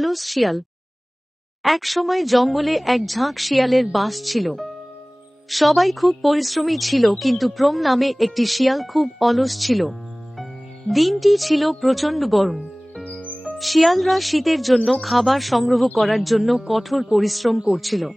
অলস শিয়াল। এক সময় জঙ্গলে এক ঝাঁক শিয়ালের বাস ছিল। সবাই খুব পরিশ্রমী ছিল, কিন্তু প্রম নামে একটি শিয়াল খুব অলস ছিল। দিনটি ছিল প্রচণ্ড গরম। শিয়ালরা শীতের জন্য খাবার সংগ্রহ করার জন্য কঠোর পরিশ্রম করছিল।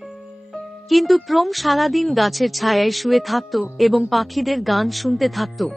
কিন্তু প্রম সারাদিন গাছের ছায়ায় শুয়ে থাকত এবং পাখিদের গান শুনতে থাকত।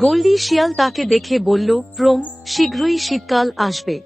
গোল্ডি শিয়াল তাকে দেখে বলল, প্রম, শীঘ্রই শীতকাল আসবে।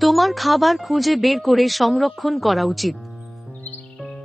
তোমার খাবার খুঁজে বের করে সংরক্ষণ করা উচিত।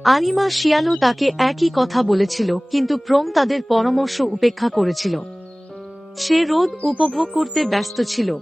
আনিমা শিয়ালও তাকে একই কথা বলেছিল, কিন্তু প্রম তাদের পরামর্শ উপেক্ষা করেছিল। সে রোদ উপভোগ করতে ব্যস্ত ছিল।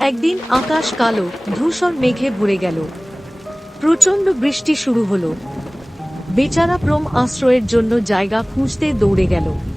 একদিন আকাশ কালো, ধূসর মেঘে ভরে গেল। প্রচণ্ড বৃষ্টি শুরু হলো। বেচারা প্রম আশ্রয়ের জন্য জায়গা খুঁজতে দৌড়ে গেল।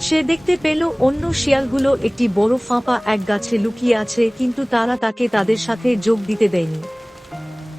সে দেখতে পেল অন্য শিয়ালগুলো একটি বড় ফাঁপা এক গাছে লুকিয়ে আছে, কিন্তু তারা তাকে তাদের সাথে যোগ দিতে দেয়নি।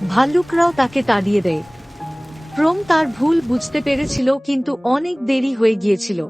ভাল্লুকরাও তাকে তাড়িয়ে দেয়। প্রম তার ভুল বুঝতে পেরেছিল, কিন্তু অনেক দেরি হয়ে গিয়েছিল।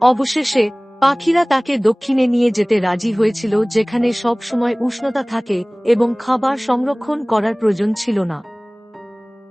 অবশেষে, পাখিরা তাকে দক্ষিণে নিয়ে যেতে রাজি হয়েছিল, যেখানে সব সময় উষ্ণতা থাকে এবং খাবার সংরক্ষণ করার প্রয়োজন ছিল না।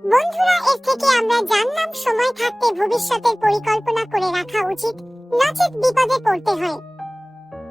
বন্ধুরা, এর থেকে আমরা জানলাম, সময় থাকতে ভবিষ্যতের পরিকল্পনা করে রাখা উচিত। নচেত বিপদে পড়তে হয়।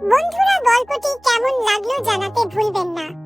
বন্ধুরা, গল্পটি কেমন লাগল জানাতে ভুলবেন না।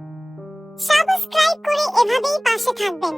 সাবস্ক্রাইব করে এভাবেই পাশে থাকবেন।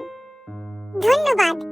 ধন্যবাদ।